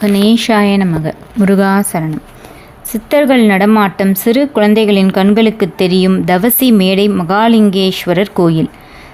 கணேஷாய நமக. முருகாசரணம் சித்தர்கள் நடமாட்டம் சிறு குழந்தைகளின் கண்களுக்கு தெரியும் தவசி மேடை மகாலிங்கேஸ்வரர் கோயில்.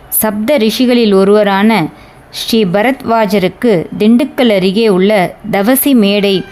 சப்த ரிஷிகளில் ஒருவரான ஸ்ரீ பரத்வாஜருக்கு திண்டுக்கல் அருகே உள்ள தவசி மேடை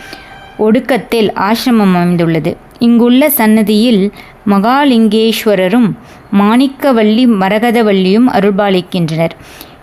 ஒடுக்கத்தில் ஆசிரமம் அமைந்துள்ளது. இங்குள்ள சன்னதியில் மகாலிங்கேஸ்வரரும் மாணிக்கவல்லி மரகதவல்லியும் அருள்பாலிக்கின்றனர்.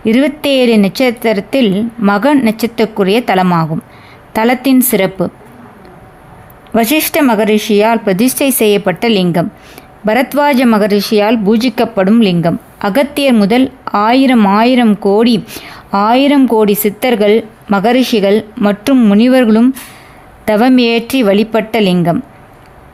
இருபத்தேழு நட்சத்திரத்தில் மக நட்சத்திரக்குரிய தலமாகும். தலத்தின் சிறப்பு. வசிஷ்ட மகரிஷியால் பிரதிஷ்டை செய்யப்பட்ட லிங்கம். பரத்வாஜ மகரிஷியால் பூஜிக்கப்படும் லிங்கம். அகத்தியர் முதல் ஆயிரம் ஆயிரம் கோடி ஆயிரம் கோடி சித்தர்கள் மகரிஷிகள் மற்றும் முனிவர்களும் தவமேற்றி வழிபட்ட லிங்கம்.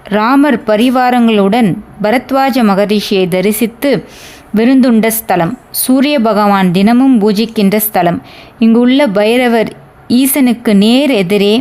ராமர் பரிவாரங்களுடன் பரத்வாஜ மகரிஷியை தரிசித்து விருந்துண்ட ஸ்தலம். சூரிய பகவான் தினமும் பூஜிக்கின்ற ஸ்தலம். இங்குள்ள பைரவர் ஈசனுக்கு நேர் எதிரே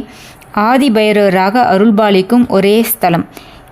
ஆதிபைரவராக அருள்பாலிக்கும் ஒரே ஸ்தலம்.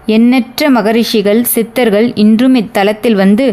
எண்ணற்ற மகரிஷிகள் சித்தர்கள் இன்றும் இத்தலத்தில் வந்து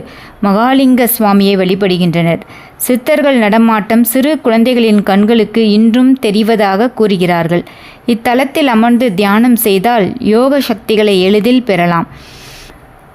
மகாலிங்க சுவாமியை வழிபடுகின்றனர். சித்தர்கள் நடமாட்டம் சிறு குழந்தைகளின் கண்களுக்கு இன்றும் தெரிவதாக கூறுகிறார்கள். இத்தலத்தில் அமர்ந்து தியானம் செய்தால் யோக சக்திகளை எளிதில் பெறலாம்.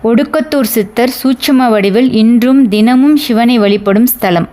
ஒடுக்கத்தூர் சித்தர் சூட்சும வடிவில் இன்றும் தினமும் சிவனை வழிபடும் ஸ்தலம்.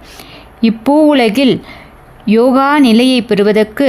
இப்பூவுலகில் யோகா நிலையை பெறுவதற்கு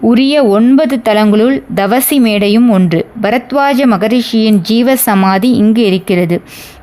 உரிய ஒன்பது தலங்களுள் தவசி மேடையும் ஒன்று. பரத்வாஜ மகரிஷியின் ஜீவ சமாதி இங்கு இருக்கிறது.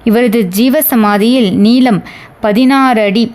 இவரது ஜீவ சமாதியில் நீளம் பதினாறு அடி.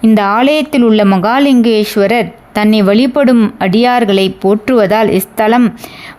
இந்த ஆலயத்தில் உள்ள மகாலிங்கேஸ்வரர் தன்னை வழிபடும் அடியார்களை போற்றுவதால் இஸ்தலம்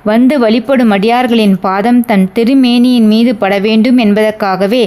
வந்து வழிபடும் அடியார்களின் பாதம் தன் திருமேனியின் மீது பட வேண்டும் என்பதற்காகவே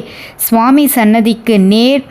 சுவாமி சன்னதிக்கு நேர்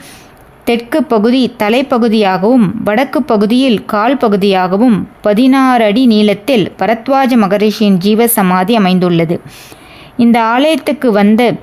தெற்கு பகுதி தலைப்பகுதியாகவும் வடக்கு பகுதியில் கால் பகுதியாகவும் பதினாறு அடி நீளத்தில் பரத்வாஜ மகரிஷியின் ஜீவ சமாதி அமைந்துள்ளது. இந்த ஆலயத்துக்கு வந்த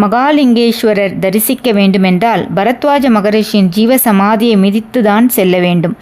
மகாலிங்கேஸ்வரர் தரிசிக்க வேண்டுமென்றால் பரத்வாஜ மகரிஷியின் ஜீவ சமாதியை மிதித்துதான் செல்ல வேண்டும்.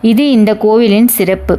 இது இந்த கோவிலின் சிறப்பு.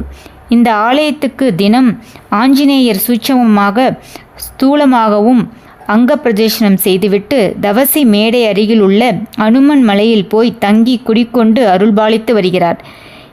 இந்த ஆலயத்துக்கு தினம் ஆஞ்சநேயர் சூட்சமமாக ஸ்தூலமாகவும் அங்க பிரதேசனம் செய்துவிட்டு தவசி மேடை அருகில் உள்ள அனுமன் மலையில் போய் தங்கி குடிக்கொண்டு அருள்பாலித்து வருகிறார்.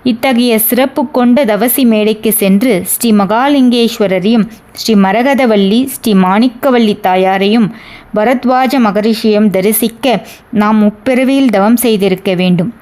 இத்தகைய சிறப்பு கொண்ட தவசி மேடைக்கு சென்று ஸ்ரீ மகாலிங்கேஸ்வரரையும் ஸ்ரீ மரகதவல்லி ஸ்ரீ மாணிக்கவல்லி தாயாரையும் பரத்வாஜ மகரிஷியும் தரிசிக்க நாம் முப்பிறவியில் தவம் செய்திருக்க வேண்டும்.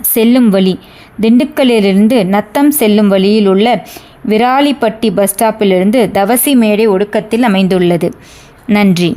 செல்லும் வழி திண்டுக்கல்லிலிருந்து நத்தம் செல்லும் வழியில் உள்ள விராலிப்பட்டி பஸ் ஸ்டாப்பிலிருந்து தவசி மேடை ஒடுக்கத்தில் அமைந்துள்ளது. நன்றி.